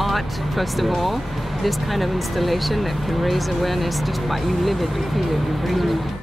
art, first of all, this kind of installation that can raise awareness just by you live it, you feel it, you breathe it.